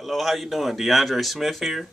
Hello, how you doing? DeAndre Smith here.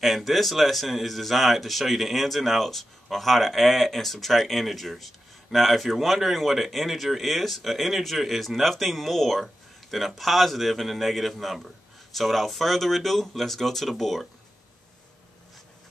And this lesson is designed to show you the ins and outs on how to add and subtract integers. Now, if you're wondering what an integer is, an integer is nothing more than a positive and a negative number. So without further ado, let's go to the board.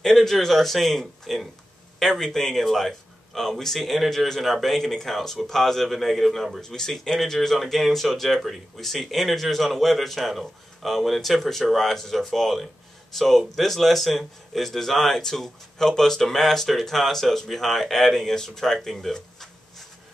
Integers are seen in everything in life. Um, we see integers in our banking accounts with positive and negative numbers. We see integers on the game show Jeopardy. We see integers on the Weather Channel uh, when the temperature rises or falling. So this lesson is designed to help us to master the concepts behind adding and subtracting them.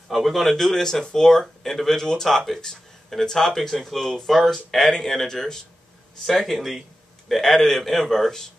Uh, we're going to do this in four individual topics. And the topics include first, adding integers. Secondly, the additive inverse.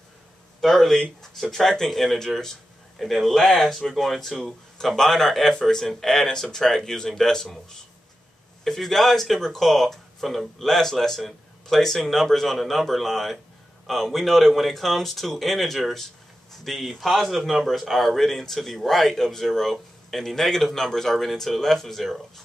Thirdly, subtracting integers. And then last, we're going to combine our efforts and add and subtract using decimals. If you guys can recall from the last lesson, placing numbers on a number line, um, we know that when it comes to integers, the positive numbers are written to the right of 0 and the negative numbers are written to the left of zeros.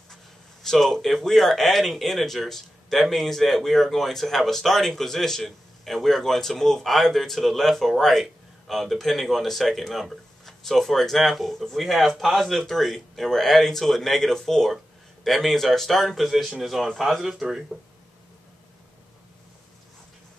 So if we are adding integers, that means that we are going to have a starting position and we are going to move either to the left or right uh, depending on the second number. So for example, if we have positive 3 and we're adding to it negative 4, that means our starting position is on positive 3.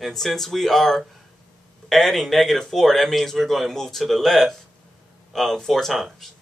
And since we are adding negative 4, that means we're going to move to the left um, four times.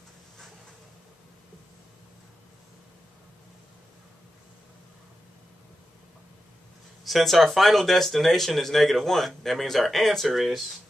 Since our final destination is negative 1, that means our answer is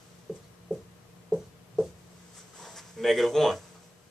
negative 1.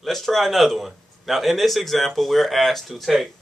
Let's try another one. Now, in this example, we're asked to take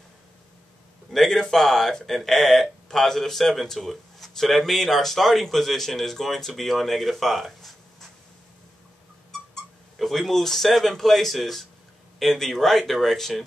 negative 5 and add positive 7 to it. So that means our starting position is going to be on negative 5. If we move 7 places in the right direction,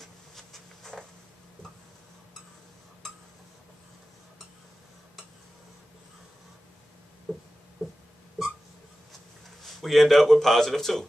we end up with positive 2.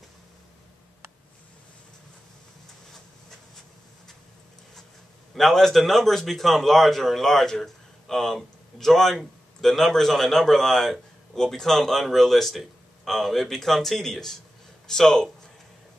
Now, as the numbers become larger and larger, um, drawing the numbers on a number line will become unrealistic. Um, it become tedious. So,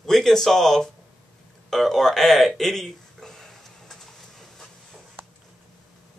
we can solve or, or add any.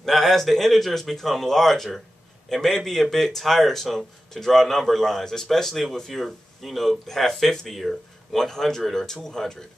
Now, as the integers become larger, it may be a bit tiresome to draw number lines, especially if you're you know, have 50 or 100 or 200.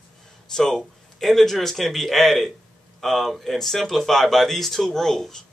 So integers can be added um, and simplified by these two rules.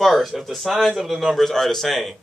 First, if the signs of the numbers are the same,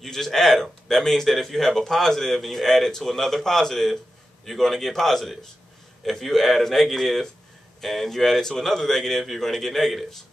you just add them. That means that if you have a positive and you add it to another positive, you're going to get positives. If you add a negative and you add it to another negative, you're going to get negatives.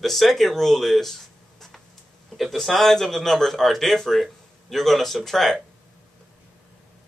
The second rule is if the signs of the numbers are different, you're going to subtract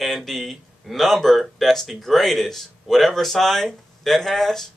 and the number that's the greatest, whatever sign that has,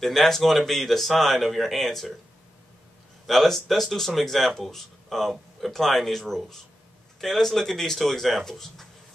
then that's going to be the sign of your answer. Now let's let's do some examples um, applying these rules. Okay, let's look at these two examples.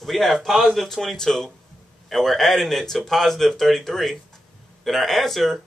we have positive 22 and we're adding it to positive 33, then our answer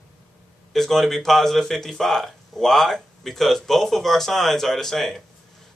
is going to be positive 55. Why? Because both of our signs are the same.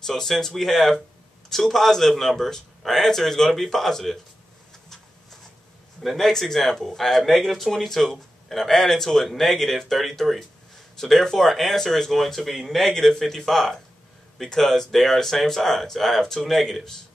So since we have two positive numbers, our answer is going to be positive. In the next example, I have negative 22, and I'm adding to it negative 33. So therefore, our answer is going to be negative 55, because they are the same signs. I have two negatives.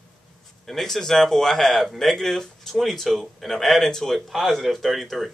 The next example, I have negative 22, and I'm adding to it positive 33.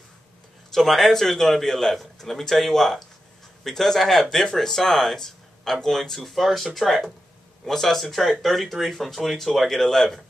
So my answer is going to be 11. Let me tell you why. Because I have different signs, I'm going to first subtract. Once I subtract 33 from 22, I get 11.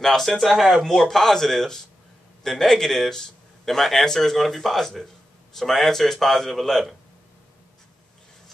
Now, since I have more positives than negatives, then my answer is going to be positive. So my answer is positive 11.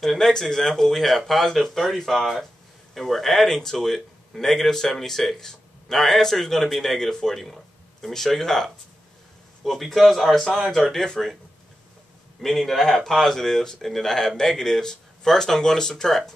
In the next example, we have positive 35, and we're adding to it negative 76. Now our answer is going to be negative 41. Let me show you how. Well, because our signs are different, meaning that I have positives and then I have negatives, first I'm going to subtract.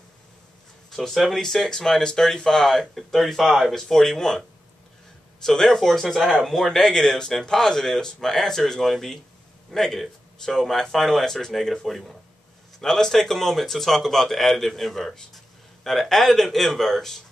So 76 minus 35, 35 is 41. So therefore, since I have more negatives than positives, my answer is going to be negative. So my final answer is negative 41. Now let's take a moment to talk about the additive inverse. Now the additive inverse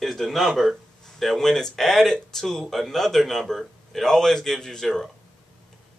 is the number that when it's added to another number, it always gives you zero.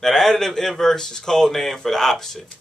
Now the additive inverse is code name for the opposite.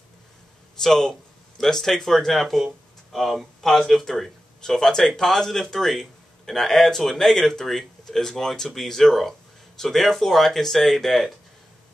So let's take for example um, positive 3. So if I take positive 3 and I add to a negative 3, it's going to be 0. So therefore I can say that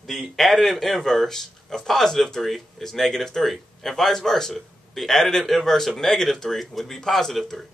the additive inverse of positive 3 is negative 3 and vice versa. The additive inverse of negative 3 would be positive 3.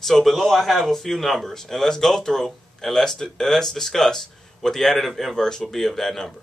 So below I have a few numbers and let's go through and let's, let's discuss what the additive inverse would be of that number.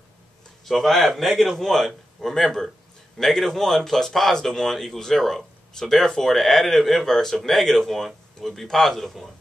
So if I have negative 1, remember, negative 1 plus positive 1 equals 0. So therefore, the additive inverse of negative 1 would be positive 1.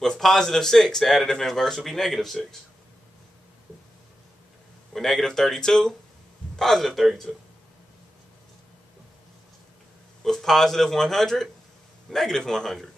With positive 6, the additive inverse would be negative 6. With negative 32, positive 32. With positive 100, negative 100.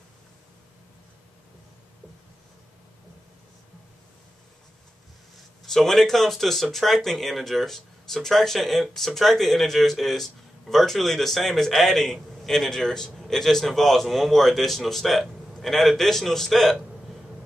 So when it comes to subtracting integers, subtraction in, subtracting integers is virtually the same as adding integers. It just involves one more additional step. And that additional step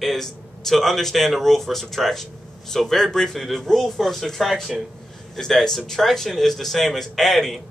is to understand the rule for subtraction. So very briefly, the rule for subtraction is that subtraction is the same as adding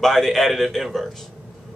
by the additive inverse.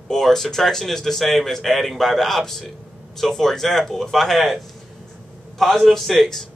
Or subtraction is the same as adding by the opposite. So for example, if I had positive 6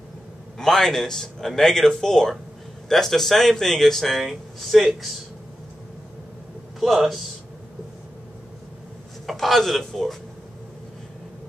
minus a negative 4, that's the same thing as saying 6 plus a positive 4.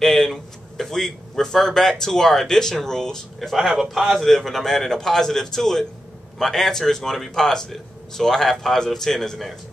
And if we refer back to our addition rules, if I have a positive and I'm adding a positive to it, my answer is going to be positive. So I have positive 10 as an answer.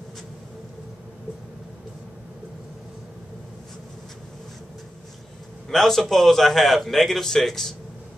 Now suppose I have negative 6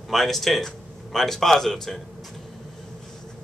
minus 10 minus positive 10.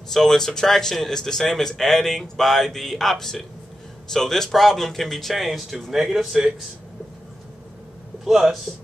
So in subtraction, it's the same as adding by the opposite. So this problem can be changed to negative 6 plus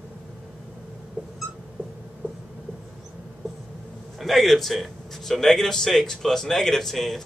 a negative 10. So negative 6 plus negative 10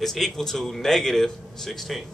is equal to negative 16.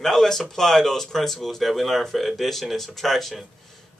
Now let's apply those principles that we learned for addition and subtraction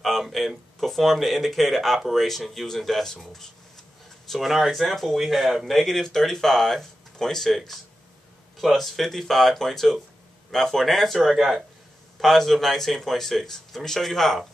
um, and perform the indicated operation using decimals. So in our example, we have negative 35.6 plus 55.2. Now for an answer, I got positive 19.6. Let me show you how.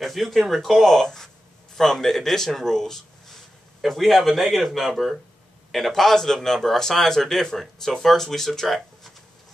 If you can recall from the addition rules, if we have a negative number and a positive number, our signs are different. So first we subtract.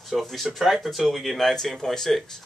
So if we subtract the two, we get 19.6.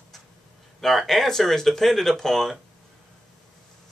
Now our answer is dependent upon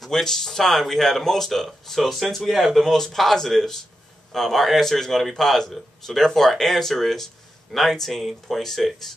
which sign we had the most of. So since we have the most positives, um, our answer is going to be positive. So therefore our answer is 19.6.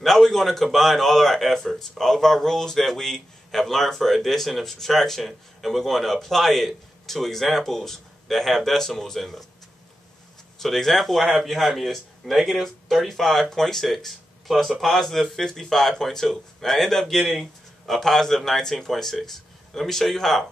Now we're going to combine all our efforts, all of our rules that we have learned for addition and subtraction, and we're going to apply it to examples that have decimals in them. So the example I have behind me is negative 35.6 plus a positive 55.2. Now I end up getting a positive 19.6. Let me show you how.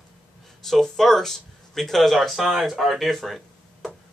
So first, because our signs are different,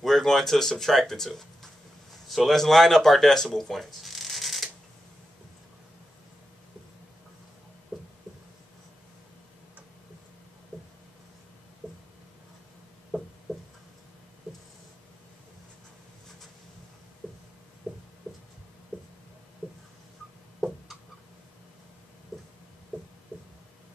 we're going to subtract the two. So let's line up our decimal points.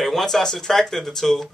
Okay, once I subtracted the two,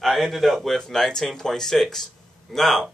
I ended up with 19.6. Now,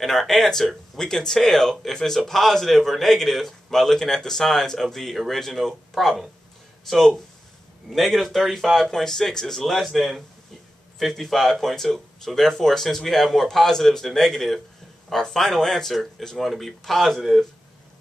in our answer, we can tell if it's a positive or negative by looking at the signs of the original problem. So, negative 35.6 is less than 55.2. So therefore, since we have more positives than negative, our final answer is going to be positive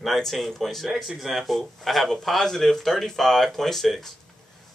19.6. Next example, I have a positive 35.6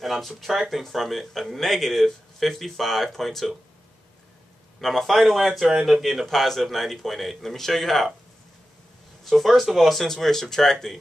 and I'm subtracting from it a negative 55.2. Now my final answer I end up getting a positive 90.8. Let me show you how. So first of all, since we're subtracting,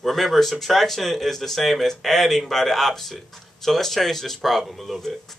remember subtraction is the same as adding by the opposite. So let's change this problem a little bit.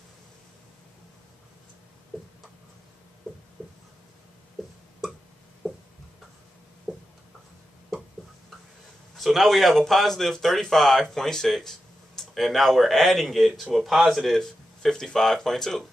So now we have a positive 35.6 and now we're adding it to a positive 55.2.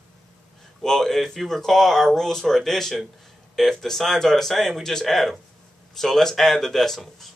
Well, if you recall our rules for addition, if the signs are the same, we just add them. So let's add the decimals.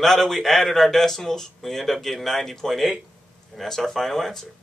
So now that we added our decimals, we end up getting 90.8, and that's our final answer.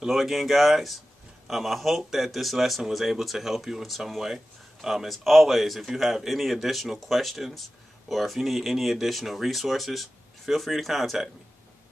Hello again, guys. Um, I hope that this lesson was able to help you in some way. Um, as always, if you have any additional questions or if you need any additional resources, feel free to contact me.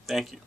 Thank you.